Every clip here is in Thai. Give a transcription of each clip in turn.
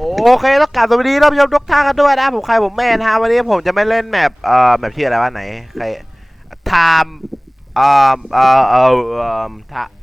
โอเคต้องกราบสวัสดีท่านผู้ชมทุกท่านกันด้วยนะผมใครผมแม่นะฮะวันนี้ผมจะไม่เล่นแมปเอ่อแมปชื่ออะไรวะไหนใครไทม์เอ่อเอ่อเอ่อ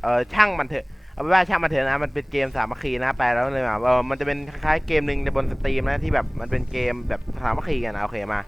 เอ่อช่างมันเถอะเอาเป็นว่าช่างมันเถอะนะมันเป็นเกมสามัคคีนะแปลแล้วเลยแบบเออมันจะเป็นคล้ายๆเกมหนึ่งในบนสตรีมนะที่แบบมันเป็นเกมแบบสามัคคีกันนะโอเคมา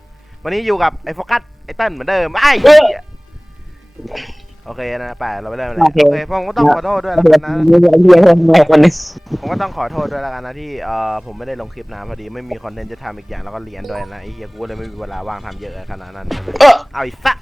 วันนี้อยู่กับไอ้โฟกัสไอ้เติ้ลเหมือนเดิมไอ้ โอเคนะแปลเราไปเริ่มเลยโอเคโอเคผมก็ต้องขอโทษด้วยแล้วเฮียกันนะเฮียเฮียแม่คนนึงผมก็ต้องขอโทษด้วยแล้วกันนะที่เอ่อผมไม่ได้ลงคลิปนะพอดีไม่มีคอนเทนต์จะทำอีกอย่างแล้วก็เรียนด้วยนะไอ้เฮียกูเลยไม่มีเวลาว่างทำเยอะขนาดนั้นเอาอีกสัก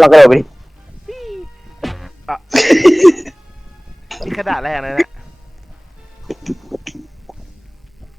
เราก็เลยไปดินี่กระดาษแรกเลยนะ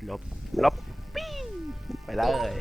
ลบลบปี้ไปเลย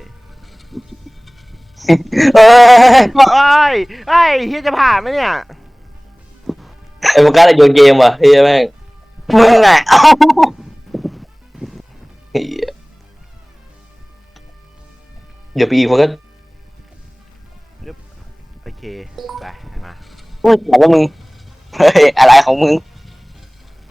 เอ้ยเอ้ยเอ้ยเฮียจะผ่านไหมเนี่ยไอ้โฟกัสอะโยนเกมว่ะเฮ้ยแม่งมึงอะเอ้าเหี้ยเดี๋ยวไปอีกโฟกัสโอเคไปมาพูดบอกว่ามึงเฮ้ยอะไรของมึง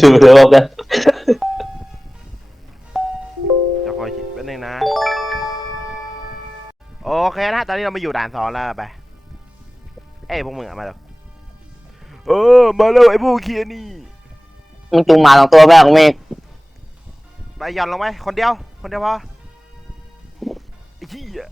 ดูแล้วบอกกันจะคอยคิดแป๊บนึงนะ โอเคนะตอนนี้เรามาอยู่ด่านสองแล้วไปเอ้ยพวกมึงอะมาเร็วเออมาเร็วไอ้พวกเคียนี่มึงจูงหมาสองตัวแม่ของเมฆไปหย่อนลงไปคนเดียว คนเดียวพอไอ้ขี้ย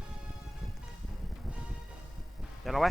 หย่อนลงไป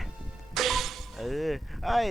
เออเอ้ย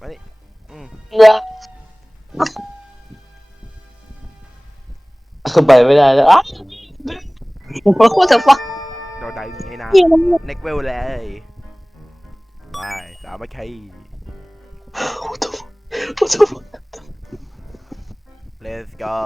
มานี่อืมเรือขึ้นไปไม่ได้แล้วอะโอ้โหจะฟัก โดนได้ให้นะเน็กเวลเลยไปสามใคร let's go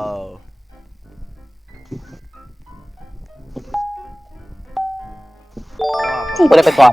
กูได้ไปก่อน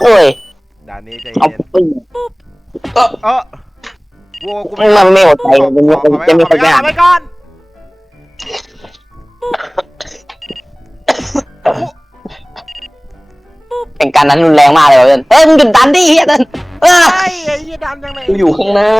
โอ้ยด่านนี้ใจเอาเย็นปึ้งเออเออโว้กูมันไม่หมดใจมันมีคนจะมีคนไปไปก่ออ่านนไปก่อน เป็นการนั้นรุนแรงมากเลยเว้ยเฮ้ยมึงหยุดดันดิเฮียเดินเออไอ้ไอ้ยี่ดันจังเลยกูอยู่ข้างหน้า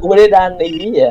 กูไม่ได้ดันไอ้เหี้ย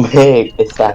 เมฆไอ้สัส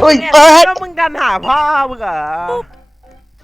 เฮ้ยเนี่ยเอ้ยแล้วมึงดันหาพ่อมึงเหรอ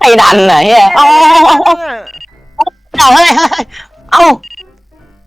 ไอ้ดันน่ะเฮียเอาเอาเอาเอาเฮ้ยเฮ้ยเอา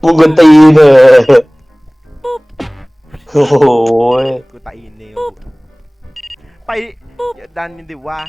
มึงก็ตีเนอะโอ้โหยกูตายอินเนว ไปอย่าดันดิว่า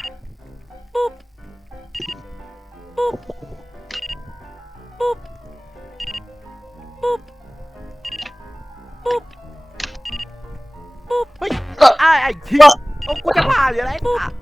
เฮ้ยไอ้ไอ้ที่โอ้กูจะผ่านอยู่แล้วไอ้สัส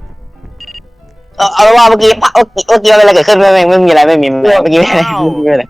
เอาเอาว่าเมื่อกี้เมื่อกี้เมื่อกี้อะไรเกิดขึ้นไม่ไม่ไม่มีอะไรไม่มีเมื่อกี้ไม่มีอะไรไม่มีอะไร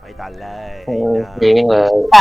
ไปดันเลยโอ้เจ๊งเลยถ้า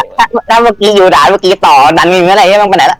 ถ้าเมื่อกี้อยู่ด่านเมื่อกี้ต่อดันมีอะไรใช่ไหมไปไหนละ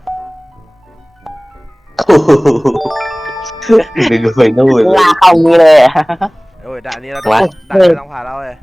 ดึงไปนู่นเลยลาเข้ามือเลยอะ โอ้ยด่านนี้เราต้องวะด่านนี้ต้องผ่านแล้วเว้ย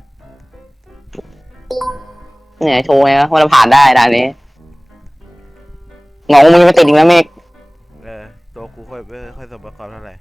เนี่ยโชว์ไงว่าเราผ่านได้ด่านนี้งงมึงไม่ติดอีกแล้วเมฆเออตัวกูค่อยไม่ค่อยสมประกอบเท่าไหร่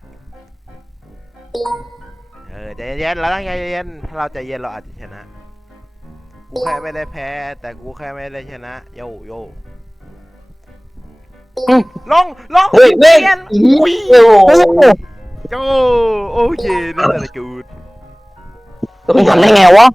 เออใจเย็นๆเราต้องใจเย็นถ้าเราใจเย็นเราอาจจะชนะ กูแค่ไม่ได้แพ้ แต่กูแค่ไม่ได้ชนะ โยโย่ ลงลงเฮ้ยเฮ้ยเย็นอุ้ยโอ้โหโจโอเคนั่นแหละกูดมึงทำได้ไงวะ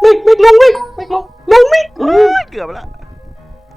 ไม่ไม่ลงไม่ไม่ลงลงไม่เอ้ยเกือบไปแล้ว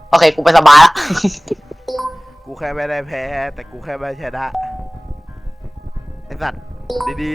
โอเค กูไปสบายละ กูแค่ไม่ได้แพ้ แต่กูแค่ไม่ได้ชนะไอสัตว์ดี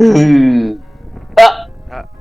อืมเออ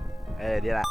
ๆเออดีละ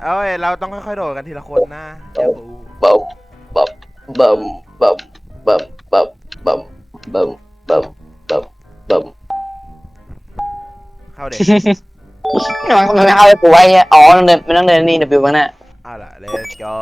เอาเว้ยเราต้องค่อยๆโดดกันทีละคนนะเดี๋ยวกูบัม บัมบัมบัมบัมบัมบัมบัมบัมบัมบัมเข้าเด็ก มันมันไม่เข้าไปกูไว้เนี่ยอ๋อมันเดินมันต้องเดินนี่ W มันน่ะเอาล่ะ let's go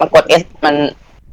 มันกด S มัน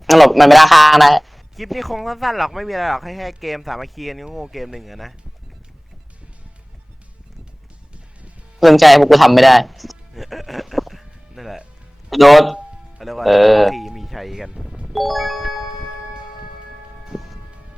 มันหลบมันไม่ได้ข้างได้คลิปนี้คงสั้นๆหรอกไม่มีอะไรหรอกให้แค่เกมสามัคคีกันนิ้วโง่เกมหนึ่งอะนะ เรื่องใจพวกกูทำไม่ได้นั่นแหละโดด เขาเรียกว่าเออ ทีมีชัยกัน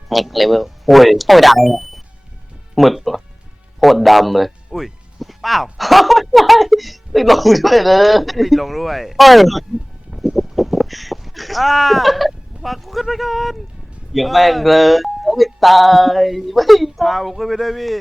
เน็กเลเวลโอ้ยโอ้ยดังมืดว่ะโคตรดำเลยอุ้ยเปล่าไม่ลงด้วยเลยติดลงด้วยเอ้ยอ่าฝากกูขึ้นไปก่อนอย่าแม่งเลยไม่ตายไม่พาผมขึ้นไปด้วยพี่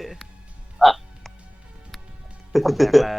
แจกเล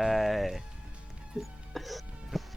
ย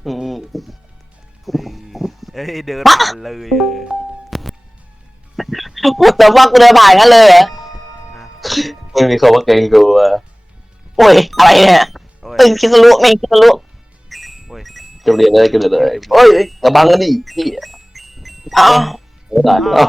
อืม เอ้ยเดินผ่านเลยเออพูดแต่ว่ากูเดินผ่านงั้นเลยเหรอไม่มีคำว่าเกรงกลัวโอ้ยอะไรเนี่ยโอ้ยตึงคิสรุไม่คิสรุเก็บเหรียญเลยเก็บเหรียญเลยโอ้ยกระบังกันดิพี่เอ้าไม่ได้อ้าว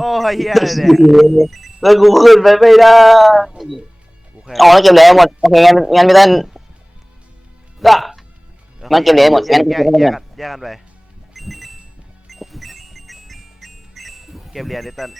โอ้ยเฮียอะไรเนี่ยแล้วกูขึ้นไปไม่ได้กูแค่อ๋อแล้วเก็บเหรียญหมดโอเคงั้นงั้นพี่เต้นก็มันเก็บเหรียญหมดแยกงั้นแยกเก็บเหรีแยยกญกันแยกกันไป เก็บเหรียญดิเติ้ล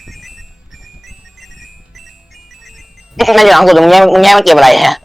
มันอยู่หลังสุดตรงนี้มึงแง่มันเก็บอะไรฮะ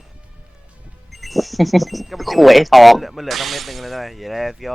ก็มันเก็บหวยสอง เหลืมันเหลือตั้งเม็ดหนึ่งเลยด้วยเย้เลสโย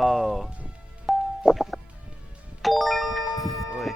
โอ้ย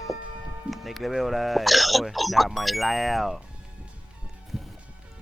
ในเลเวลเลย โอ้ยดาบใหม่แล้ว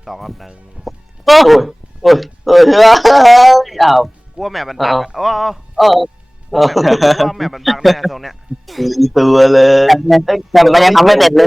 สองกับหนึ่งโอ้ยโอ้ยโอ้ยอ้าวกลัวแมปมันบักอะโอ้โอ้ เออกลั วแมปกลัวแมปมันบักแน่ตรงเนี้ยรีตัวเลยแต่มันยังทำไม่เสร็จเลย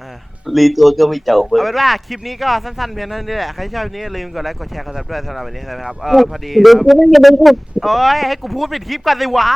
เออรีตัวก็ไม่จบเลเอายเป็นว่าคลิปนี้ก็สั้นๆเพียงเท่านี้แหละ ใครชอบคลิปนี้อย่าลืมกดไลค์กดแชร์กดซับด้วยสำหรับวันนี้นะครับ เออพอดีดึงกูไม่ดึงกูโอ้ยให้กูพูดปิดคลิปก่อนสิวะ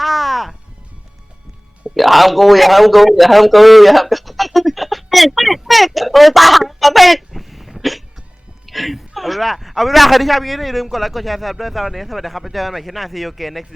อย่าห้ามกูอย่าห้ามกูอย่าห้ามกูอย่าห้ามกูเออตาเป๊กเอาเป็นว่าเอาเป็นว่าใครที่ชอบคลิปนี้อย่าลืมกดไลค์กดแชร์สำหรับด้วยสำหรับวันนี้สวัสดีครับไปเจอกันใหม่คลิปหน้า see you again next